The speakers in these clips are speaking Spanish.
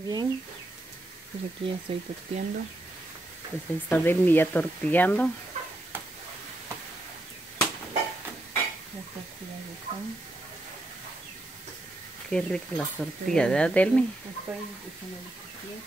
Bien, pues aquí ya estoy torteando. Pues ahí está Delmi ya tortillando. Las tortillas de pan. Qué rica la tortilla, ¿verdad Delmi? Estoy echando las tortillas.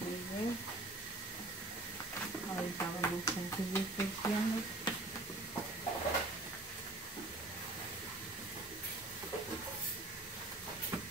Muy bien. Ahorita vamos a seguir torteando.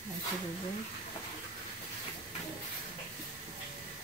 Hay que volver.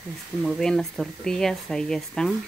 Pues como ven las tortillas, ahí están.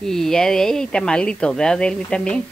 Y ya ahí hay tamalitos, ¿verdad Delmi también?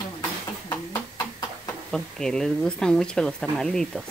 Porque les gustan mucho los tamalitos.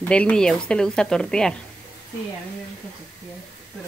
Delmi, ¿y a usted le gusta tortear? Sí, a mí me gusta pero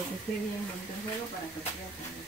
que esté bien bonito el juego para tortillas también.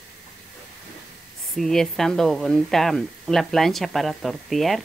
Sí, estando bonita la plancha para tortear.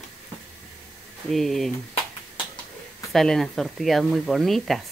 Y salen las tortillas muy bonitas.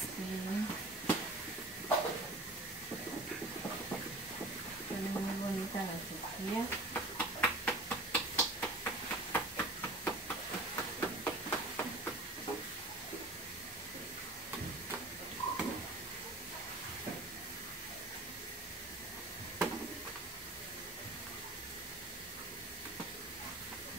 Salen muy bonitas las tortillas.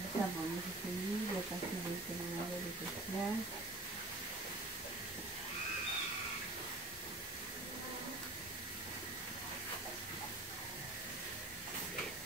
Ahorita vamos a seguir, ya casi voy terminando de cocinar.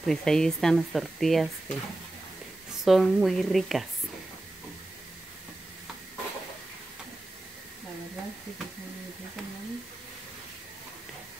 Pues ahí están las tortillas que son muy ricas. La verdad sí que son muy ricas, mami.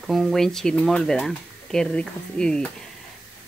Con un buen chirmol, ¿verdad? Qué ricos. Y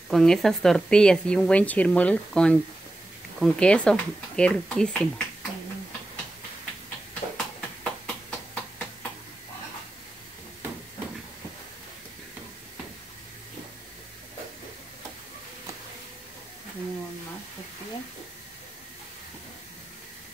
con esas tortillas y un buen chirmol con, con queso, qué riquísimo.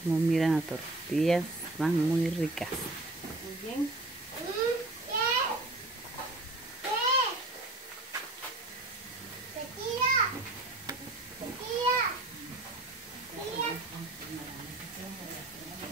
Como miran las tortillas, van muy ricas.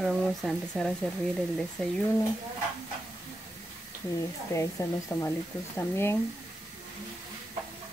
Vamos a empezar a servir el desayuno. Y este, ahí están los tamalitos también.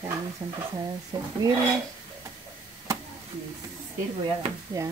Vamos a empezar a servirlos. Sirvo ya. Ya.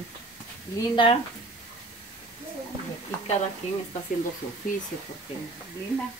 Linda. Y aquí cada quien está haciendo su oficio porque Linda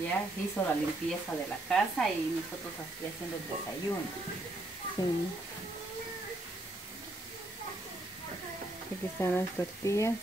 ya hizo la limpieza de la casa y nosotros aquí haciendo el desayuno. Sí. Aquí están las tortillas.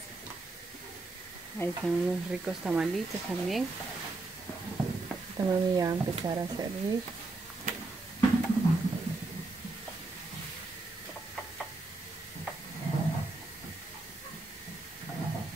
Ahí están unos ricos tamalitos también. Mami ya va a empezar a servir.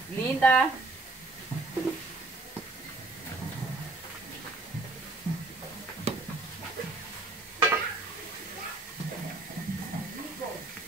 Linda.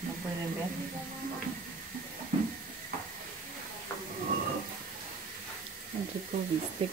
No pueden ver. Un rico bistec.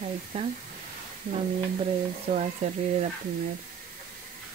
Ahí está. Mami empezó a servir el primer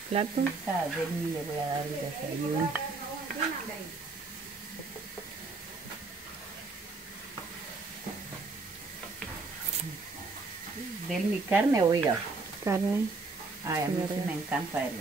plato. A Delmi le voy a dar el desayuno. Delmi carne, oiga. Carne. Ay, a mí sí me encanta el,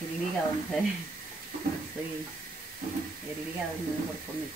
el hígado. Soy, el hígado es mi mejor comida.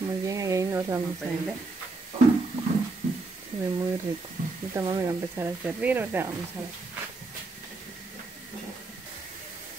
Muy bien, ahí nos ¿No vamos a ver? Se ve muy rico. Ahorita mami va a empezar a servir, ahorita vamos a ver.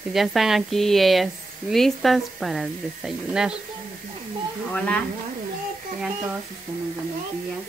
Pues ya están aquí ellas listas para desayunar. Hola, sean todos muy buenos días.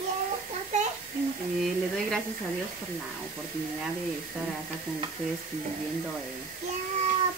Eh, le doy gracias a Dios por la oportunidad de estar acá con ustedes viviendo eh,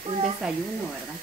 un desayuno, ¿verdad?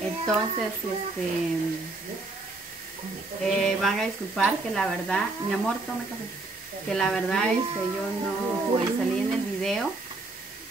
Entonces, este, Eh, van a disculpar que la verdad, mi amor, tome café. Que la verdad este, yo no pues, salí en el video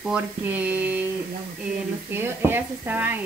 porque los que ellas estaban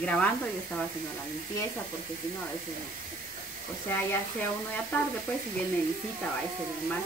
grabando yo estaba haciendo la limpieza porque si no a veces no. O sea, ya sea uno ya tarde, pues si viene visita va a ser más.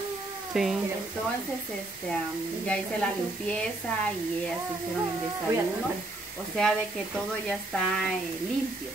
Sí. Entonces, este, ya hice la limpieza y ellas hicieron el desayuno. O sea, de que todo ya está limpio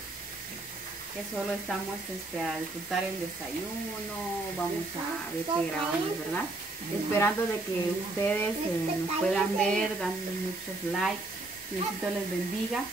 que solo estamos este, a disfrutar el desayuno, vamos a ver qué grabamos, ¿verdad? Esperando de que ustedes eh, nos puedan ver, dando muchos likes, Diosito les bendiga,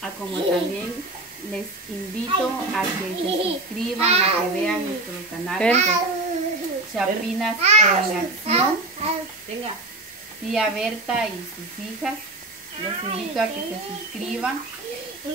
a como también les invito a que se suscriban, a que vean nuestro canal de Chaprinas en Acción, venga, tía Berta y sus hijas, les invito a que se suscriban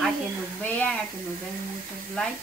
a que nos vean, a que nos den muchos likes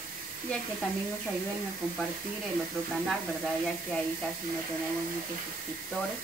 y a que también nos ayuden a compartir el otro canal, ¿verdad? Ya que ahí casi no tenemos muchos suscriptores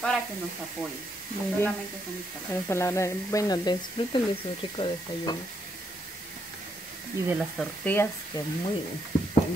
para que nos apoyen. Solamente son mis palabras. Bueno, disfruten de su rico desayuno. Y de las tortillas, que es muy...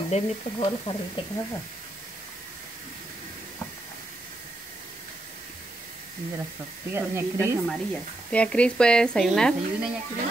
Denme por favor la de casa. Y de las tortillas, doña Cris. amarillas. Tía Cris, ¿puede desayunar? Desayuna, doña Cris.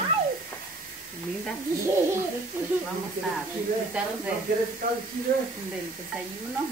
Linda. vamos a disfrutar del desayuno.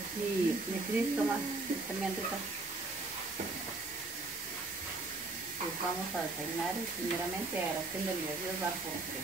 Aquí, mi Cristo más, también rica. Pues vamos a desayunar y primeramente agradeciéndole a Dios va porque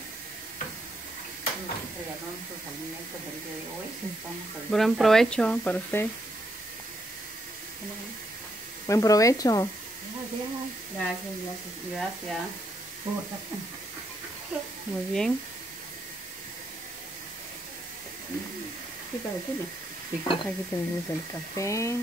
nos regaló nuestros alimentos el día de hoy. Vamos Buen provecho para usted. Buen provecho. Gracias, gracias, gracias. Muy bien. ¿Qué para Sí, aquí tenemos el café.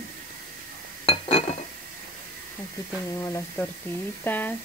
Aquí tenemos las tortillitas.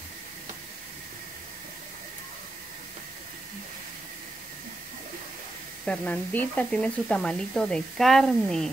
Fernandita tiene su tamalito de carne.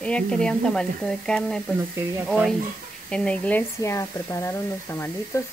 Ella quería un tamalito de carne, pues no quería hoy en la iglesia prepararon los tamalitos.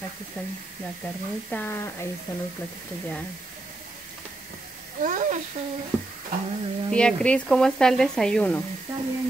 Aquí está la carnita, ahí están los platitos ya. Tía Cris, ¿cómo está el desayuno? Está bien,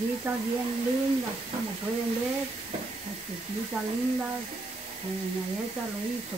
tortitas bien lindas, como pueden ver, las tortitas lindas, galleta lo hizo.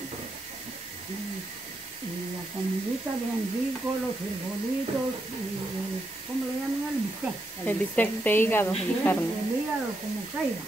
Y, la comidita bien rico, los frijolitos, y, ¿cómo le llaman? El bistec. El bistec de hígado y carne. El hígado como caiga.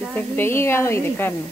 Bistec de hígado y de carne.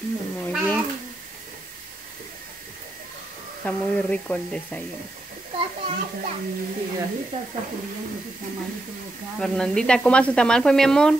Muy bien. Está muy rico el desayuno. Fernandita, ¿cómo su tamal fue mi amor?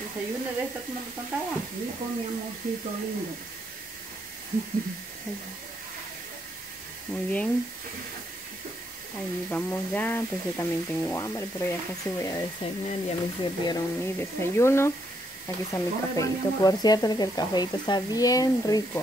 Desayuno de esto como lo contaba. Sí, con mi amorcito lindo. Muy bien. Ahí vamos ya, pues yo también tengo hambre, pero ya casi voy a desayunar. Ya me sirvieron mi desayuno. Aquí está mi cafeito. Por cierto que el cafeito está bien rico.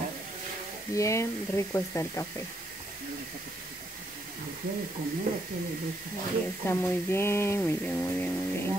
Bien rico está el café. Está muy bien, muy bien, muy bien, muy bien.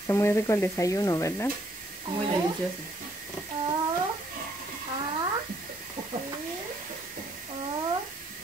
Está muy rico el desayuno, ¿verdad? Muy delicioso.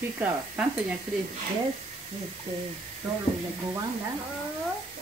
Pica bastante, ya Cris. Es este, todo de Cobán, ¿verdad?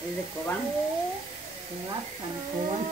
Es de Cobán. Cobán.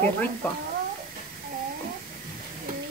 Qué rico.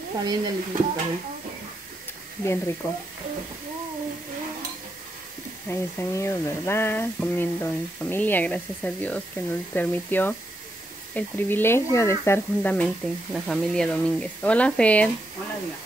Está bien delicioso Bien rico. Ahí están ellos, ¿verdad? Comiendo en familia, gracias a Dios que nos permitió el privilegio de estar juntamente la familia Domínguez. Hola, Fer. Hola, Dios.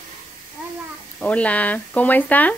Hola. Hola. ¿Cómo está?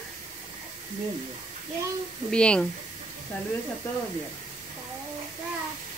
Bien. Bien. Bien. Saludos a todos, bien.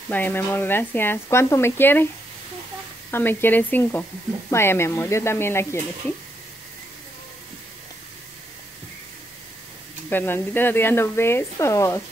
Vaya, mi amor, gracias. ¿Cuánto me quiere? Ah, me quiere cinco. Vaya, mi amor, yo también la quiero, ¿sí? Fernandita está tirando besos.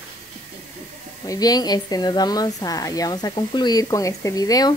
Muy bien, este nos vamos a, ya vamos a concluir con este video.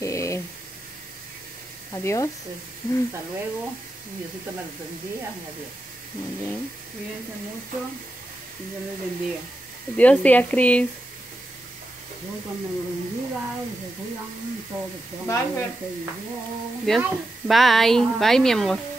Eh, adiós. Pues, hasta luego. Diosito me los bendiga. Adiós. Muy bien. Cuídense mucho y Dios les bendiga. Adiós, tía Cris. Dios Bye. Dios. Bye. Bye, mi amor.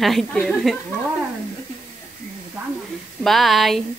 Ay, qué. Bye.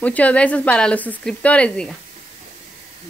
Muchos besos para los suscriptores, diga.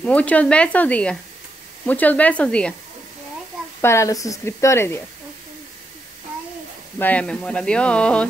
Muchos besos, diga. Muchos besos, diga. Para los suscriptores, diga. Vaya, mi amor, adiós.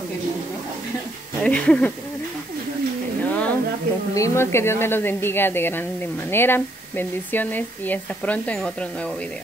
Bueno, concluimos que Dios me los bendiga de grande manera. Bendiciones y hasta pronto en otro nuevo video.